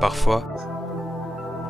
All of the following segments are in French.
Parfois,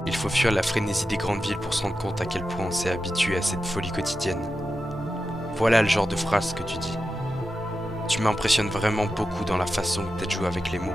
il faut fuir la frénésie des grandes villes pour se rendre compte à quel point on s'est habitué à cette folie quotidienne. Voilà le genre de phrase que tu dis. Tu m'impressionnes vraiment beaucoup dans la façon que t'as joué avec les mots.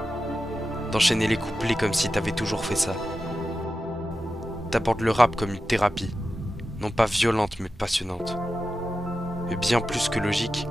D'enchaîner les couplets comme si t'avais toujours fait ça. T'abordes le rap comme une thérapie, non pas violente mais passionnante. Et bien plus que logique,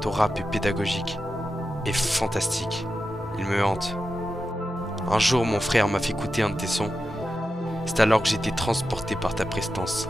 ton rap est pédagogique et fantastique. Il me hante. Un jour, mon frère m'a fait écouter un de tes sons. C'est alors que j'étais transporté par ta prestance,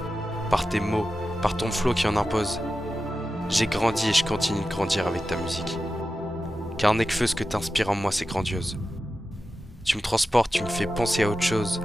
par tes mots, par ton flot qui en impose. J'ai grandi et je continue de grandir avec ta musique. Car feu ce que t'inspires en moi, c'est grandiose. Tu me transportes, tu me fais penser à autre chose,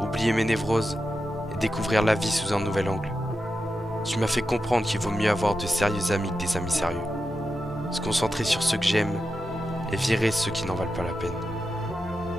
oublier mes névroses et découvrir la vie sous un nouvel angle. Tu m'as fait comprendre qu'il vaut mieux avoir de sérieux amis que des amis sérieux. Se concentrer sur ceux que j'aime et virer ceux qui n'en valent pas la peine.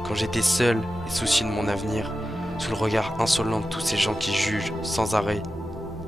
Quand j'étais seul et soucieux de mon avenir, sous le regard insolent de tous ces gens qui jugent sans arrêt,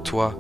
toi,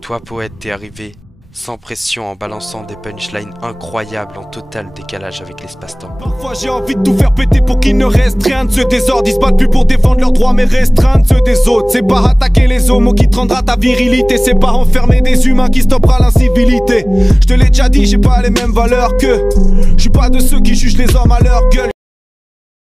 toi poète, t'es arrivé sans pression en balançant des punchlines incroyables en total décalage avec l'espace-temps. Parfois j'ai envie de tout faire péter pour qu'il ne reste rien de ce désordre. Ils se battent plus pour défendre leurs droits mais restreindre ceux des autres. C'est pas attaquer les homos qui te rendra ta virilité. C'est pas enfermer des humains qui stoppera l'incivilité. Je te l'ai déjà dit, j'ai pas les mêmes valeurs que. Je suis pas de ceux qui jugent les hommes à leur gueule.